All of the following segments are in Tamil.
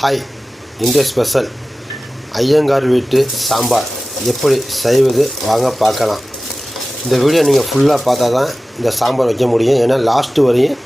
ஹாய். இன்றைய ஸ்பெஷல். ஐயங்கார் வீட்டு சாம்பார். எப்படி செய்வது? வாங்க பார்க்கலாம். இந்த வீடியோ நீங்கள் ஃபுல்லாக பார்த்தா தான் இந்த சாம்பார் வைக்க முடியும். ஏன்னா லாஸ்ட்டு வரையும்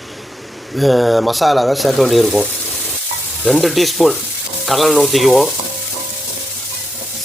மசாலாவை சேர்க்க வேண்டியிருக்கும். ரெண்டு டீஸ்பூன் கடலை ஊற்றிக்குவோம்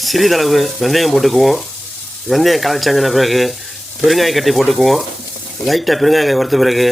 சிறிதளவு வெந்தயம் போட்டுக்குவோம். வெந்தயம் கலைச்சாங்கின பிறகு பெருங்காய கட்டி போட்டுக்குவோம் லைட்டாக பெருங்காய வறுத்த பிறகு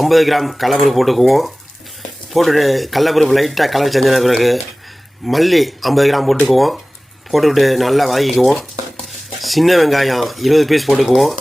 ஐம்பது கிராம் கடலப்பருப்பு போட்டுக்குவோம். போட்டுவிட்டு கடலப்பருப்பு லைட்டாக கலர் செஞ்சின பிறகு மல்லி ஐம்பது கிராம் போட்டுக்குவோம். போட்டுவிட்டு நல்லா வதக்கிக்குவோம். சின்ன வெங்காயம் இருபது பீஸ் போட்டுக்குவோம்.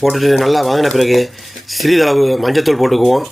போட்டுட்டு நல்லா வதங்கின பிறகு சிறிதளவு மஞ்சத்தூள் போட்டுக்குவோம்.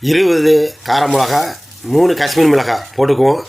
இருபது கார மிளகா மூணு காஷ்மீர் மிளகாய் போட்டுக்குவோம்.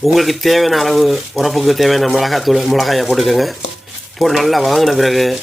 உங்களுக்கு தேவையான அளவு உரப்புக்கு தேவையான மிளகாத்தூள் மிளகாயை போட்டுக்கோங்க. போட்டு நல்லா வதங்கின பிறகு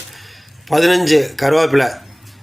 பதினஞ்சு கருவேப்பிலை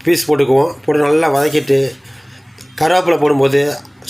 பீஸ் போட்டுக்குவோம். போட்டு நல்லா வதக்கிட்டு கருவேப்பிலை போடும்போது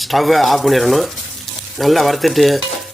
ஸ்டவ்வை ஆஃப் பண்ணிடணும். நல்லா வறுத்துட்டு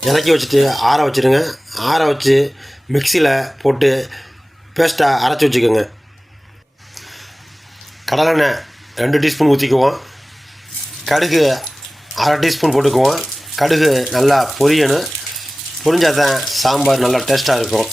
இறக்கி வச்சுட்டு ஆற வச்சுருங்க. ஆற வச்சு மிக்சியில் போட்டு பேஸ்ட்டாக அரைச்சி வச்சுக்கோங்க. கடலெண்ணெய் ரெண்டு டீஸ்பூன் ஊற்றிக்குவோம் கடுகு அரை டீஸ்பூன் போட்டுக்குவோம். கடுகு நல்லா பொரியணும். பொரிஞ்சால் தான் சாம்பார் நல்லா டேஸ்ட்டாக இருக்கும்.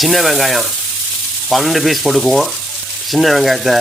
சின்ன வெங்காயம் பன்னெண்டு பீஸ் போட்டுக்குவோம். சின்ன வெங்காயத்தை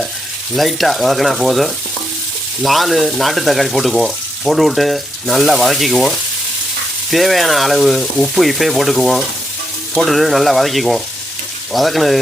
லைட்டாக வதக்கினா போதும். நாலு நாட்டு தக்காளி போட்டுக்குவோம். போட்டு விட்டு நல்லா வதக்கிக்குவோம். தேவையான அளவு உப்பு இப்போயே போட்டுக்குவோம். போட்டுட்டு நல்லா வதக்கிக்குவோம். வதக்குனது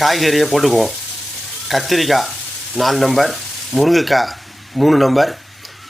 காய்கறியை போட்டுக்குவோம். கத்திரிக்காய் நாலு நம்பர் முருங்கைக்காய் மூணு நம்பர்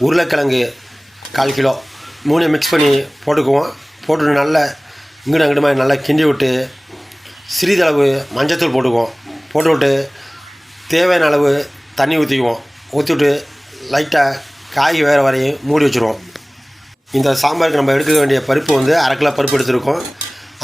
உருளைக்கிழங்கு கால் கிலோ மூணையும் மிக்ஸ் பண்ணி போட்டுக்குவோம். போட்டுட்டு நல்லா இங்கிட்டு அங்கிட்டு மாதிரி நல்லா கிண்டி விட்டு சிறிதளவு மஞ்சத்தூள் போட்டுக்குவோம். போட்டு விட்டு தேவையான அளவு தண்ணி ஊற்றிக்குவோம் ஊற்றி விட்டு லைட்டாக காய் வேறு வரையும் மூடி வச்சுருவோம். இந்த சாம்பாருக்கு நம்ம எடுக்க வேண்டிய பருப்பு வந்து அரை கிலோ பருப்பு எடுத்துருக்கோம்.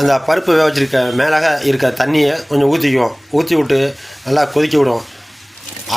அந்த பருப்பு வேக வச்சிருக்க மேலாக இருக்க தண்ணியை கொஞ்சம் ஊற்றிக்குவோம் ஊற்றி விட்டு நல்லா கொதிக்க விடுவோம்.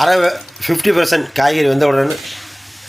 அரை ஃபிஃப்டி பர்சன்ட் காய்கறி வந்த உடனே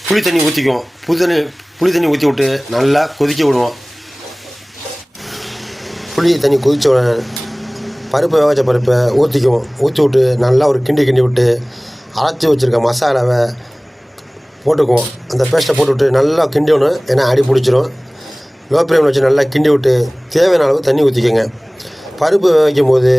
புளி தண்ணி ஊற்றிக்குவோம் புளி தண்ணி புளி தண்ணி ஊற்றி விட்டு நல்லா கொதிக்க விடுவோம். புளி தண்ணி கொதித்த உடனே பருப்பு வேக வச்ச பருப்பை ஊற்றிக்குவோம் ஊற்றி விட்டு நல்லா ஒரு கிண்டி கிண்டி விட்டு அரைச்சி வச்சுருக்க மசாலாவை போட்டுக்குவோம். அந்த பேஸ்ட்டை போட்டுவிட்டு நல்லா கிண்டி விடணும் ஏன்னா அடி பிடிச்சிரும். லோ ஃப்ளேமில் வச்சு நல்லா கிண்டி விட்டு தேவையான அளவு தண்ணி ஊற்றிக்கோங்க பருப்பு வேக வைக்கும் போது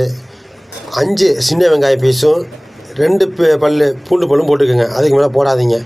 அஞ்சு சின்ன வெங்காய பீஸும் ரெண்டு பல் பல்லு பூண்டு பல்லும் போட்டுக்கோங்க. அதுக்கு மேலே போடாதீங்க.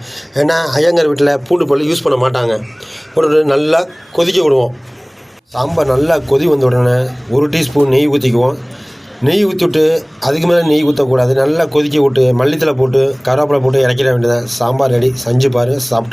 ஏன்னா ஐயங்கார் வீட்டில் பூண்டு பல்லு யூஸ் பண்ண மாட்டாங்க. போட்டு நல்லா கொதிக்க விடுவோம். சாம்பார் நல்லா கொதி வந்த உடனே ஒரு டீஸ்பூன் நெய் ஊற்றிக்குவோம் நெய் ஊற்றிவிட்டு அதுக்கு மேலே நெய் ஊற்றக்கூடாது நல்லா கொதிக்க விட்டு மல்லித்தலை போட்டு கருவேப்பிலை போட்டு இறக்கிட வேண்டியதான் சாம்பார் ரெடி. செஞ்சு பாரு சாப்பிட்டு